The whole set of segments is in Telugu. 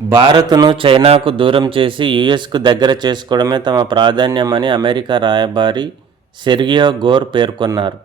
భారత్ను చైనాకు దూరం చేసి యుఎస్కు దగ్గర చేసుకోవడమే తమ ప్రాధాన్యమని అమెరికా రాయబారి సెర్గియో గోర్ పేర్కొన్నారు.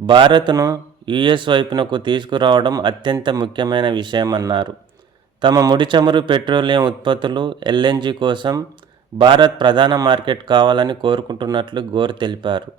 భారత్ను యుఎస్ వైపునకు తీసుకురావడం అత్యంత ముఖ్యమైన విషయమన్నారు. తమ ముడి చమురు పెట్రోలియం ఉత్పత్తులు ఎల్ఎన్జీ కోసం భారత్ ప్రధాన మార్కెట్ కావాలని కోరుకుంటున్నట్లు గోర్ తెలిపారు.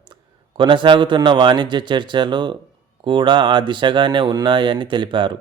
కొనసాగుతున్న వాణిజ్య చర్చలు కూడా ఆ దిశగానే ఉన్నాయని తెలిపారు.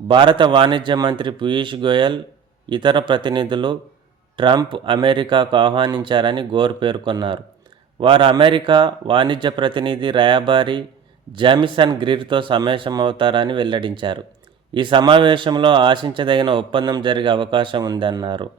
భారత వాణిజ్య మంత్రి పీయూష్ గోయల్ ఇతర ప్రతినిధులు ట్రంప్ అమెరికాకు ఆహ్వానించారని గోర్ పేర్కొన్నారు. వారు అమెరికా వాణిజ్య ప్రతినిధి రాయబారి జామిసన్ గ్రీర్తో సమావేశమవుతారని వెల్లడించారు. ఈ సమావేశంలో ఆశించదగిన ఒప్పందం జరిగే అవకాశం ఉందన్నారు.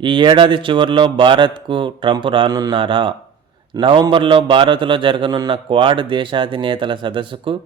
ఈ ఏడాది చివరిలో భారత్కు ట్రంప్ రానున్నారా? నవంబర్లో భారత్లో జరగనున్న క్వాడ్ దేశాధినేతల సదస్సుకు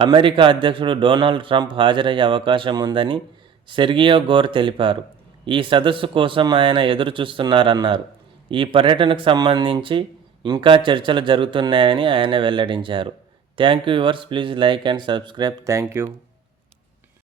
అమెరికా అధ్యక్షుడు డొనాల్డ్ ట్రంప్ హాజరయ్యే అవకాశం ఉందని సెర్గియో గోర్ తెలిపారు. ఈ సదస్సు కోసం ఆయన ఎదురు చూస్తున్నారన్నారు. ఈ పర్యటనకు సంబంధించి ఇంకా చర్చలు జరుగుతున్నాయని ఆయన వెల్లడించారు. Thank you yours please like and subscribe. Thank you.